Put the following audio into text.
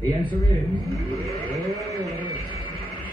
The answer is...